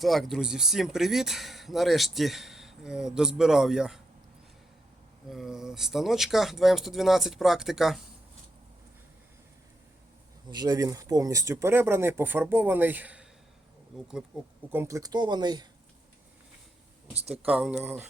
Так, друзі, всім привіт! Нарешті е, дозбирав я е, станочка 2М112 практика. Вже він повністю перебраний, пофарбований, укомплектований. Ось така у нього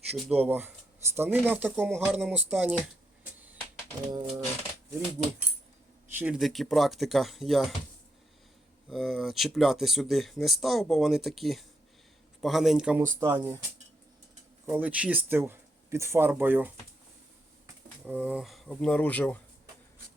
чудова станина в такому гарному стані. Е, Рідні шильдики практика я чіпляти сюди не став, бо вони такі в поганенькому стані. Коли чистив під фарбою, е, обнаружив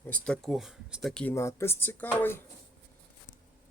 ось таку, такий надпис цікавий.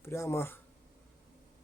Прямо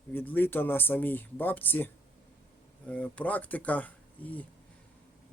відлито на самій бабці е, практика і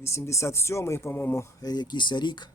87-й, по-моєму, якийсь рік,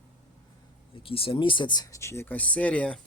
якийсь місяць чи якась серія.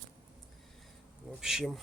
В общем,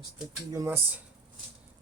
ось такий у нас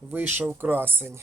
вийшов красень.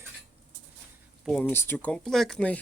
Повністю комплектний.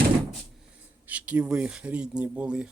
Шківи рідні були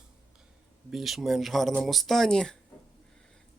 в більш-менш гарному стані.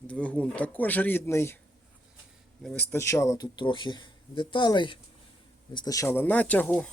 Двигун також рідний. Не вистачало тут трохи деталей. Вистачало натягу.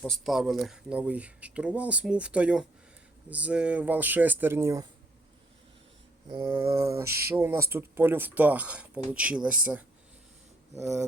Поставили новий штурвал з муфтою з валшестерню. Е, Що у нас тут по люфтах вийшло?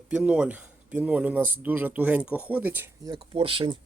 Піноль. Піноль у нас дуже тугенько ходить, як поршень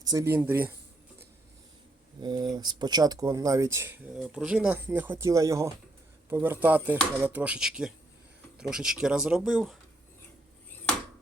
в циліндрі. Е, Спочатку навіть е, пружина не хотіла його повертати, але трошечки, трошечки розробив.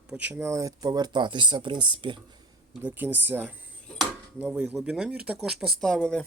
Починає повертатися, в принципі, до кінця. Новий глибиномір також поставили.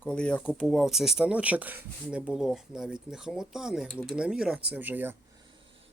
Коли я купував цей станочок, не було навіть ні хомута, ні глибиноміра. Це вже я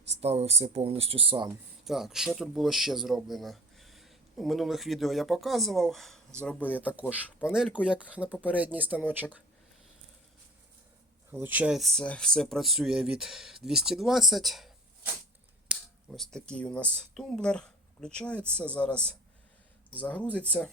ставив все повністю сам. Так, що тут було ще зроблено? У минулих відео я показував. Зробили також панельку, як на попередній станочок. Получається, все працює від 220. Ось такий у нас тумблер. Включається. Зараз загрузиться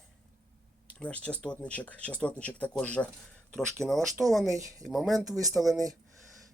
наш частотничок. Частотничок також вже трошки налаштований і момент виставлений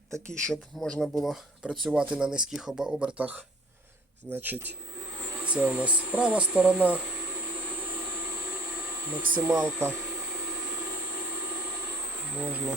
такий, щоб можна було працювати на низьких обертах. Значить, це у нас права сторона, максималка. Можна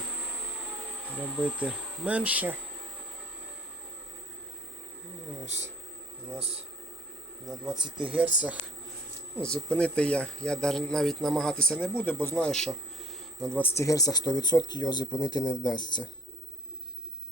робити менше. Ось у нас на 20 Гц. Ну, зупинити я, я навіть намагатися не буду, бо знаю, що на 20 Гц 100% його зупинити не вдасться.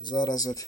Зараз от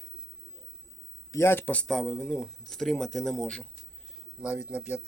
5 поставив, ну, втримати не можу. Навіть на 5.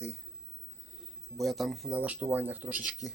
Бо я там в налаштуваннях трошечки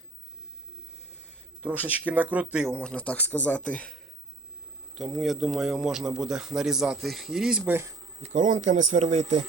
трошечки накрутив, можна так сказати. Тому я думаю, можна буде нарізати і різьби, і коронками сверлити.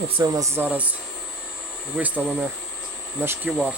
Ну, це у нас зараз виставлено на шківах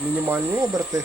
мінімальні оберти.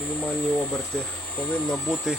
Мінімальні оберти повинно бути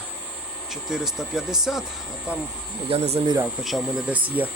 450, а там ну, я не заміряв, хоча в мене десь є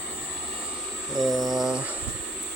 е,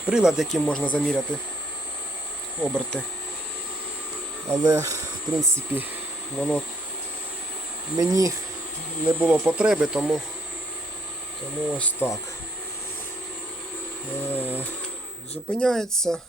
прилад, яким можна заміряти оберти. Але в принципі воно мені не було потреби, тому, тому ось так. Е, зупиняється,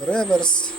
реверс,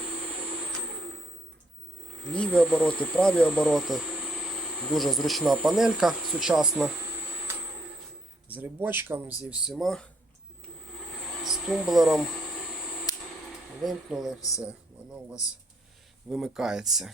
ліві обороти, праві обороти. Дуже зручна панелька сучасна. З рибочком, зі всіма, з тумблером. Вимкнули, все, воно у вас вимикається.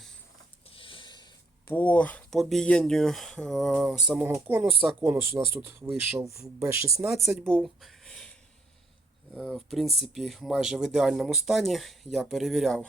По, по бієнню е, самого конуса. Конус у нас тут вийшов B16 був. Е, в принципі, майже в ідеальному стані. Я перевіряв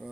е,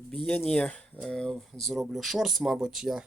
бієння, е, зроблю шорс, мабуть, я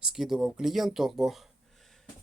скидував клієнту, бо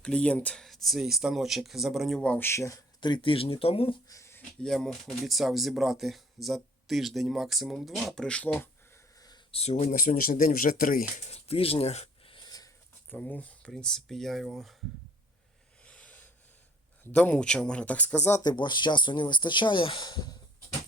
клієнт цей станочок забронював ще 3 тижні тому. Я йому обіцяв зібрати за тиждень, максимум 2. Прийшло сьогодні, на сьогоднішній день вже 3 тижні. Тому, в принципі, я його домучив, можна так сказати, бо часу не вистачає.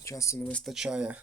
Часу не вистачає.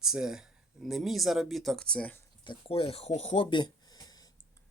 Це не мій заробіток, це таке хобі,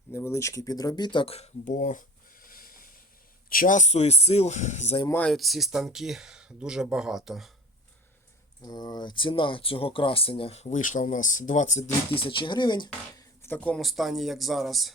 невеличкий підробіток, бо Часу і сил займають ці станки дуже багато. Е, Ціна цього красення вийшла у нас 22 тисячі гривень в такому стані, як зараз.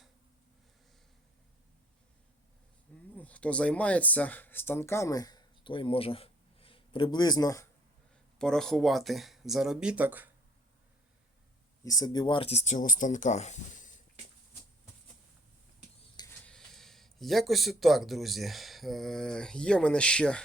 Ну, Хто займається станками, той може приблизно порахувати заробіток і собівартість цього станка. Якось отак, друзі. Е, Є в мене ще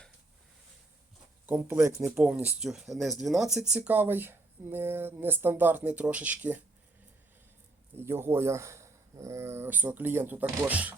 комплектний повністю NS12 цікавий, не, нестандартний трошечки. Його я е, ось клієнту також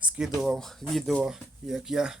скидував відео, як я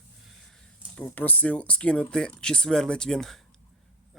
попросив скинути, чи сверлить він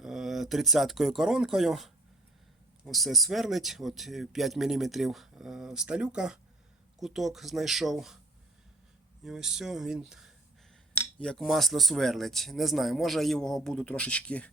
е, 30-кою коронкою. Усе сверлить. От 5 мм е, сталюка куток знайшов. І ось він як масло сверлить. Не знаю, може його буду трошечки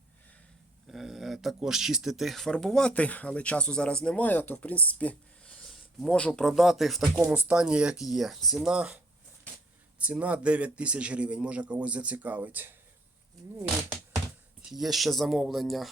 е, також чистити, фарбувати, але часу зараз немає, то в принципі можу продати в такому стані, як є. Ціна, ціна 9 тисяч гривень, може когось зацікавить. Ну і є ще замовлення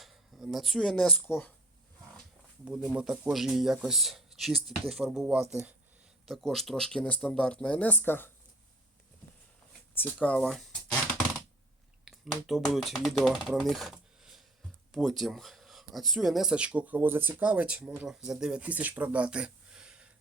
на цю Енеску. Будемо також її якось чистити, фарбувати. Також трошки нестандартна Енеска. Цікава. Ну, то будуть відео про них потім. А цю Енесочку, кого зацікавить, можу за 9 тисяч продати.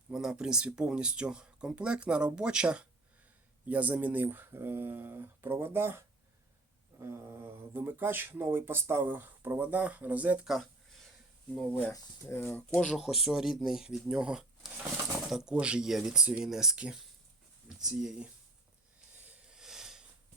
Вона, в принципі, повністю комплектна, робоча. Я замінив е, провода, е, вимикач новий поставив, провода, розетка нове. Е, кожух ось рідний від нього також є від цієї нески. Від цієї.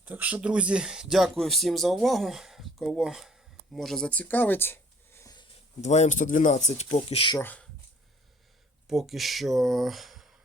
Так що, друзі, дякую всім за увагу. Кого може зацікавить. 2М112 поки що поки що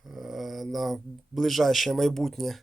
е, на ближайше майбутнє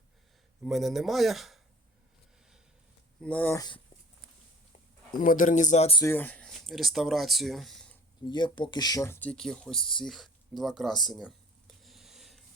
в мене немає на модернізацію, реставрацію. Є поки що тільки ось цих два красення.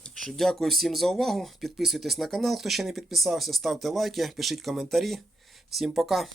Так що дякую всім за увагу. Підписуйтесь на канал, хто ще не підписався, ставте лайки, пишіть коментарі. Всім пока!